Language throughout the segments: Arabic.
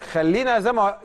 خلينا زي ما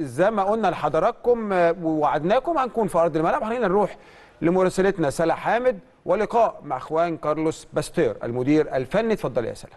زي ما قلنا لحضراتكم ووعدناكم هنكون في أرض الملعب. خلينا نروح لمراسلتنا سلا حامد ولقاء مع إخوان كارلوس باستير المدير الفني. اتفضل يا سلا.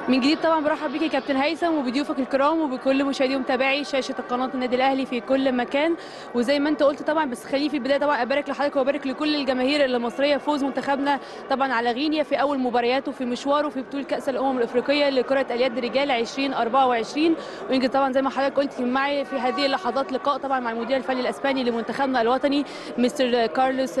من جديد طبعا برحب بيك يا كابتن هيثم وبضيوفك الكرام وبكل مشاهدي ومتابعي شاشة قناة النادي الأهلي في كل مكان. وزي ما انت قلت طبعا بس خليني في البداية طبعا أبارك لحضرتك وأبارك لكل الجماهير المصرية. فوز منتخبنا طبعا على غينيا في أول مبارياته في مشواره في بطولة كأس الأمم الأفريقية لكرة اليد رجال 2024 ويمكن طبعا زي ما حضرتك قلت معي في هذه اللحظات لقاء طبعا مع المدير الفني الإسباني لمنتخبنا الوطني مستر كارلوس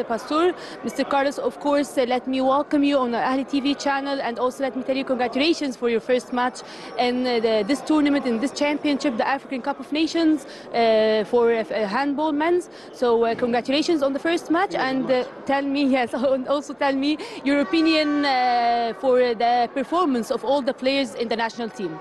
باستور مستر كارلوس course let me welcome you on the Ahli TV channel and also let me tell you congratulations for your first match in the, this tournament, in this championship, the African Cup of Nations uh, for uh, handball men's. So uh, congratulations on the first match and uh, tell me, yes, and also tell me your opinion uh, for the performance of all the players in the national team.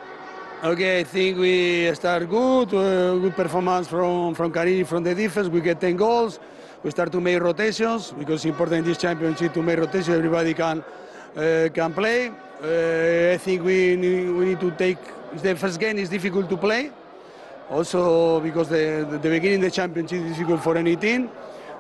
Okay, I think we start good, uh, good performance from from Karim from the defense. We get 10 goals. We start to make rotations because it's important in this championship to make rotations. Everybody can uh, can play. Uh, I think we need, we need to take the first game is difficult to play. Also because the, the, the beginning of the championship is difficult for any team.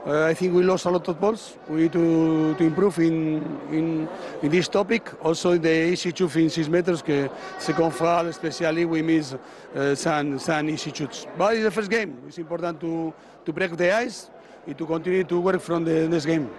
Uh, I think we lost a lot of balls. We need to, to improve in, in, in this topic. Also the easy shoot in 6 meters, que second fall especially we miss uh, some, some easy shoots. But it's the first game. It's important to, to break the ice and to continue to work from the next game.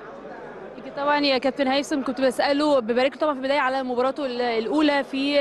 طبعا يا كابتن هيثم كنت بسأله ببارك طبعا في البداية على مباراته الأولى في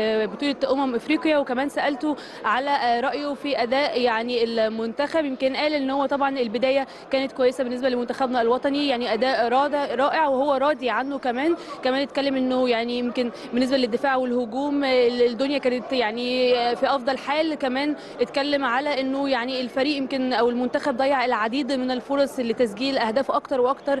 بطولة أمم إفريقيا وكمان سألته على رأيه في أداء يعني المنتخب. يمكن قال إن هو طبعا البداية كانت كويسة بالنسبة لمنتخبنا الوطني يعني أداء رائع وهو راضي عنه كمان. كمان اتكلم إنه يعني يمكن بالنسبة للدفاع والهجوم الدنيا كانت يعني في أفضل حال. كمان اتكلم على إنه يعني الفريق يمكن أو المنتخب ضيع العديد من الفرص لتسجيل أهداف أكتر وأكتر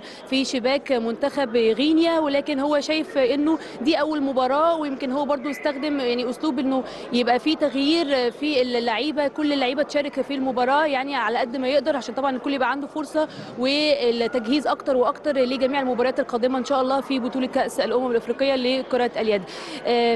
في شباك منتخب منتخب غينيا ولكن هو شايف إنه دي أول مباراة ويمكن هو برضو استخدم يعني أسلوب إنه يبقى في تغيير في اللعيبة كل اللعيبة تشارك في المباراة يعني على قد ما يقدر عشان طبعا الكل يبقى عنده فرصة والتجهيز أكتر وأكتر لجميع المباريات القادمة إن شاء الله في بطولة كأس الأمم الأفريقية لكرة اليد.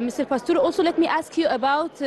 مستر باستور also let me ask you about uh,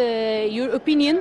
your opinion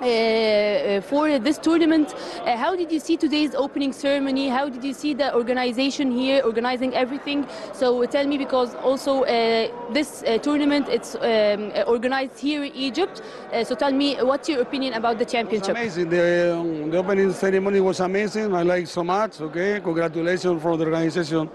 Uh, for this tournament. Uh, how did you see today's opening ceremony? How did you see the organization here organizing everything? So tell me because also uh, this tournament it's um, organized here in Egypt. so tell me what's your opinion about the championship? Amazing. The, um, the opening ceremony was amazing. I like so much. Okay, congratulations for the organization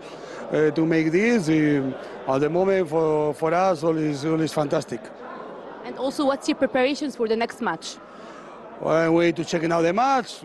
to make this. at the moment for, for us, all is, all is fantastic. And also, what's your preparations for the next match? Well, we to check out the match.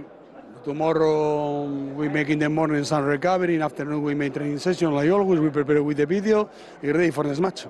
Tomorrow we make in the morning some recovery. In afternoon we make training session like always. We prepare with the video. We're ready for this match.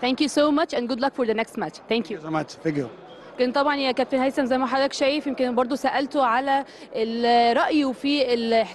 Thank you so much and good luck for the next match. Thank you. Thank you so much. Thank you. يمكن طبعا يا كابتن هيثم زي ما حضرتك شايف يمكن برضو سألته على رايه في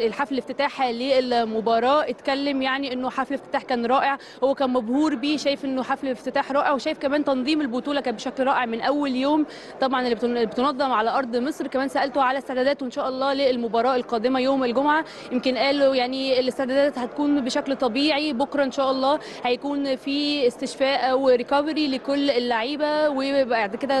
الحفل الافتتاح للمباراة. اتكلم يعني إنه حفل الافتتاح كان رائع هو كان مبهور بيه شايف إنه حفل الافتتاح رائع وشايف كمان تنظيم البطولة كان بشكل رائع من أول يوم. طبعا اللي بتنظم على أرض مصر. كمان سألته على استعداداته إن شاء الله للمباراة القادمة يوم الجمعة. يمكن قال له يعني الاستعدادات هتكون بشكل طبيعي. بكرة إن شاء الله هيكون في استشفاء أو ريكفري لكل اللعيبة وبعد كده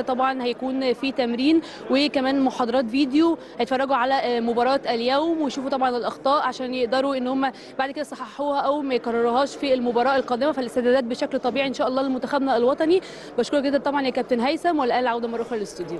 طبعا هيكون في تمرين وكمان محاضرات فيديو هيتفرجوا على مباراة اليوم ويشوفوا طبعا الأخطاء عشان يقدروا إن هم بعد كده يصححوها أو ما يكرروهاش في المباراة القادمة. فالاستعدادات بشكل طبيعي إن شاء الله لمنتخبنا الوطني. بشكرك جدا طبعا يا كابتن هيثم والان العوده مرة أخرى للاستوديو.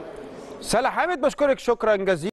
سلا حامد بشكرك شكرا جزيلا.